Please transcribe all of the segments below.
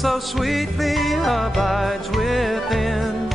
so sweetly abides within.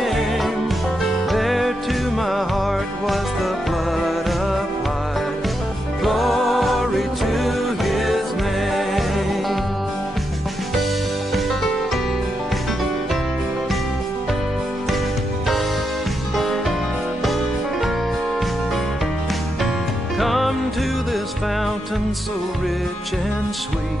Fountain so rich and sweet.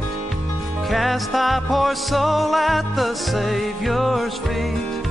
Cast thy poor soul at the Savior's feet.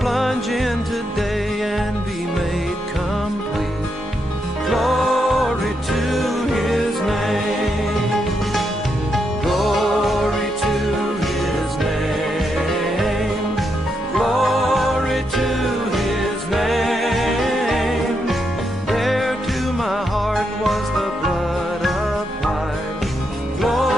Plunge in today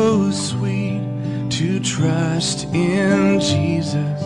so sweet to trust in Jesus,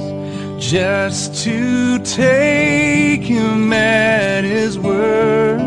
just to take him at his word,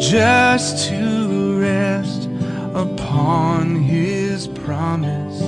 just to rest upon his promise,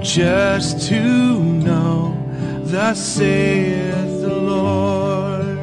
just to know, thus saith the Lord.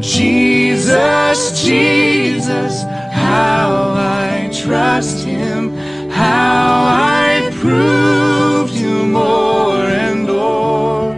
Jesus, Jesus, how I trust him, how I proved you more and more.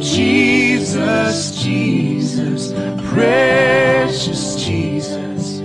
Jesus, Jesus, precious Jesus,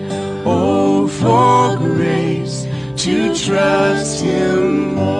oh, for grace to trust him more.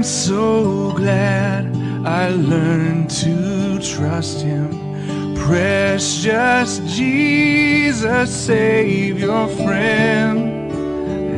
I'm so glad I learned to trust him. Precious Jesus, Savior, friend.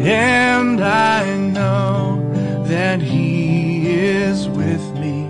And I know that he is with me,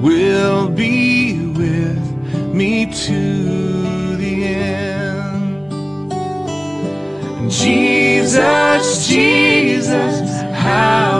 will be with me to the end. Jesus, Jesus, how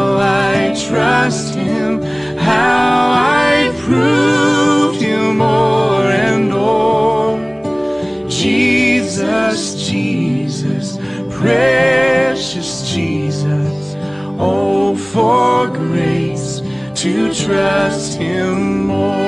trust him, how I proved you more and more. Jesus, Jesus, precious Jesus, oh, for grace to trust him more.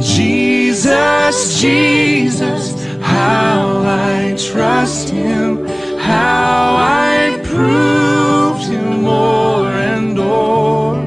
Jesus, Jesus, how I trust him, how I prove him more and more.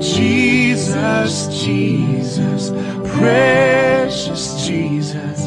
Jesus, Jesus, precious Jesus,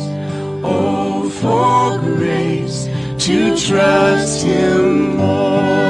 oh, for grace to trust him more.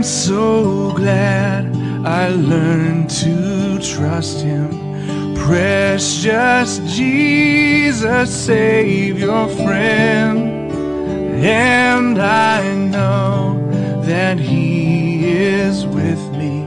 I'm so glad I learned to trust Him. Precious Jesus, Savior, friend. And I know that He is with me,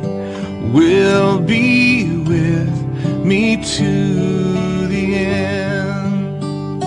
will be with me to the end.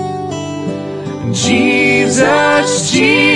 Jesus, Jesus,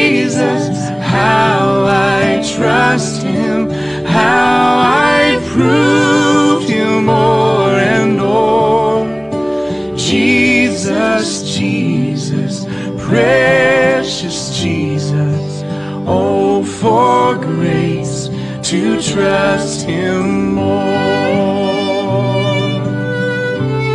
trust Him more.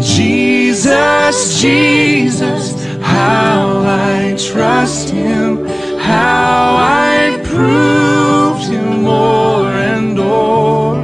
Jesus, Jesus, how I trust Him, how I proved Him more and more.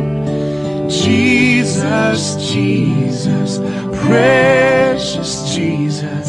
Jesus, Jesus, precious Jesus,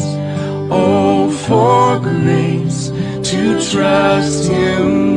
oh, for grace to trust Him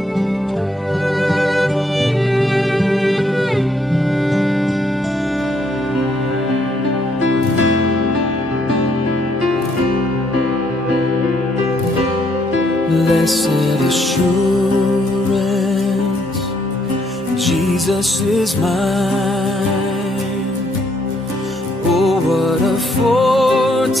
What a foretaste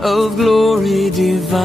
of glory divine,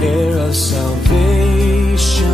heir of salvation,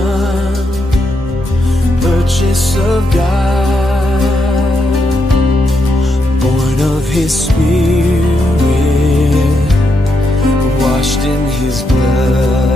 purchase of God, born of His Spirit washed in his blood.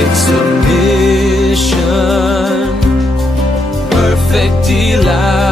Perfect submission, perfect delight,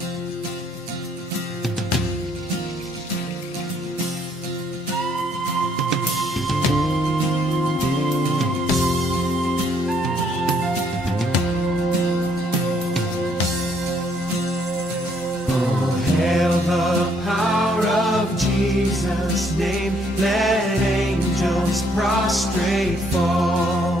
Jesus' name, let angels prostrate fall.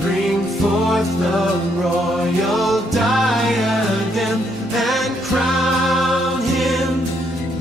Bring forth the royal diadem and crown him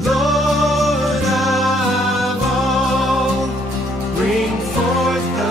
Lord of all. Bring forth the